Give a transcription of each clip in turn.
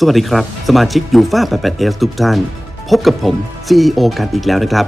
สวัสดีครับ สมาชิกยูฟ่า 88S ทุกท่าน พบกับผม CEO กันอีกแล้วนะครับ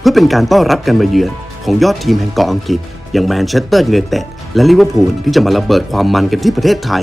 เพื่อเป็นการต้อนรับกันมาเยือนของยอดทีมแห่งเกาะอังกฤษ อย่างแมนเชสเตอร์ยูไนเต็ดและลิเวอร์พูลที่จะมาระเบิดความมันกันที่ประเทศไทย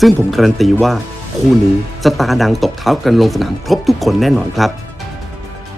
ซึ่งผมการันตีว่าคู่นี้สตาร์ดังตบเท้ากันลงสนามครบทุกคนแน่นอนครับ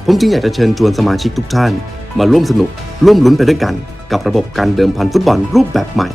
ผมจึงอยากจะเชิญชวนสมาชิกทุกท่าน มาร่วมสนุกร่วมลุ้นไปด้วยกัน กับระบบการเดิมพันฟุตบอลรูปแบบใหม่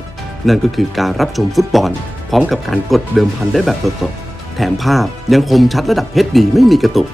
นั่นก็คือการรับชมฟุตบอล พร้อมกับการกดเดิมพันได้แบบสดๆ แถมภาพยังคมชัดระดับ HD ไม่มีกระตุก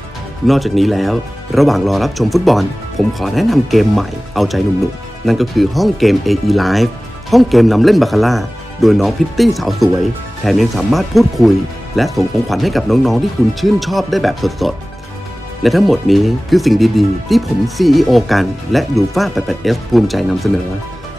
นอกจากนี้แล้ว ระหว่างรอรับชมฟุตบอล ผมขอแนะนำเกมใหม่เอาใจหนุ่มๆ นั่นก็คือห้องเกม AE Live ห้องเกมนำเล่นบาคาร่า โดยน้องพิตตี้สาวสวย แถมยังสามารถพูดคุย และส่งของขวัญให้กับน้องๆที่คุณชื่นชอบได้แบบสดๆ และทั้งหมดนี้คือสิ่งดีๆ ที่ผม CEO กันและยูฟ่า 88F ภูมิใจนำเสนอ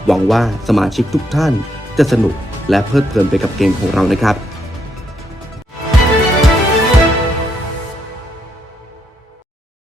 หวังว่าสมาชิกทุกท่านจะสนุกและเพลิดเพลินไปกับเกมของเรานะครับ